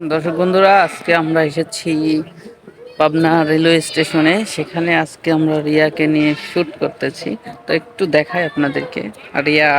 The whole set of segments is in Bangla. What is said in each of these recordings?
দর্শক বন্ধুরা, আজকে আমরা এসেছি পাবনা রেলওয়ে স্টেশনে। সেখানে আজকে আমরা রিয়াকে নিয়ে শ্যুট করতেছি। তো একটু দেখাই আপনাদেরকে। আর রিয়া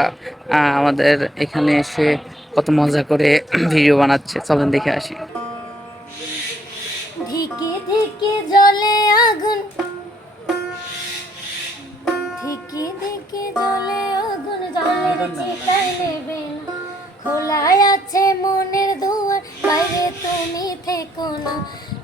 আমাদের এখানে এসে কত মজা করে ভিডিও বানাচ্ছে। চলেন দেখে আসি। ধিকে ধিকে জলে আগুন। ধিকে ধিকে আগুন। চিতায় নেবে। না খোলায় আছে মনের দুয়ার তুমি থেকো না,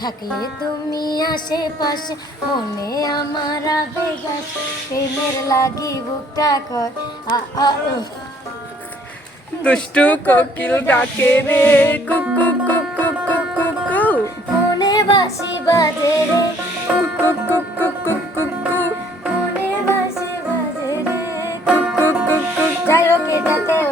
থাকলে তুমি আশেপাশে। মনে আমার আবেগ প্রেমের লাগি বুকটা কর। দুষ্টু কোকিল ডাকে রে কুকু কুকু কুকু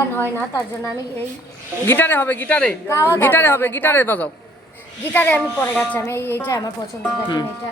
গান হয় না তার জন্য আমি এই গিটারে হবে গিটারে? গিটারে হবে গিটারে বাজাও। গিটারে আমি পরে গেছি আমি এই- এইটা আমার পছন্দ। এটা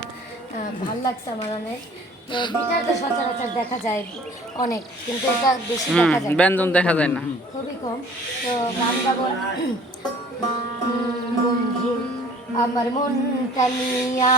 ভালো লাগছে আমার অনেক। তো গিটার তো সচরাচর দেখা যায় অনেক কিন্তু এটা বেশি দেখা যায়। ব্যঞ্জন দেখা যায় না। খুবই কম। তো গান গাবো। বন্ধু আমার মনটা নিয়া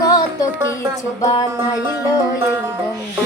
কত কিছু বানাইলো এই বন্ধু।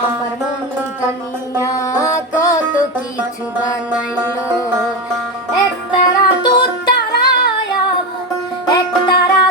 আমার মনটা নিয়া কিছু বানাইল। এক তারা তো তারায় এক তারা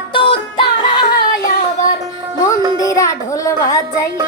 মন্দিরা ঢোল বাজাইল।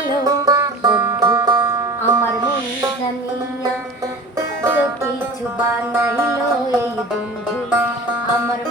আমার মন জানিয়া কিছু বানাইল। এই বন্ধু, আমার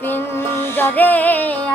পিঞ্জরে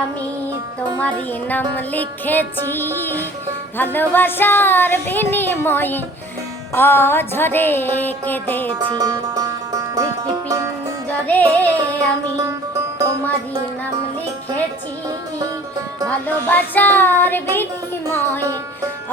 আমি তোমারই নাম লিখেছি। ভালোবাসার বিনিময়ে অঝরে কেঁদেছি। পিঞ্জরে আমি তোমারই নাম লিখেছি। ভালোবাসার বিনিময়ে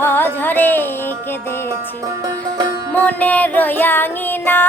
অঝরে কেঁদেছি। মনে রয়াঙ্গি না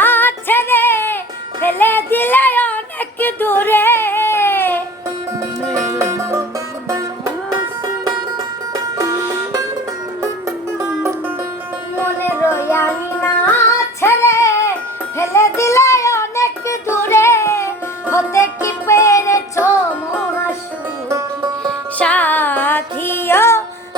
ছেড়ে ফেলে দিলে অনেক দূরে।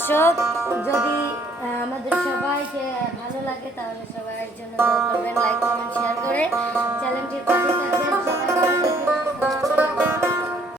দর্শক যদি আমাদের সবাইকে ভালো লাগে তাহলে সবাই জন্য।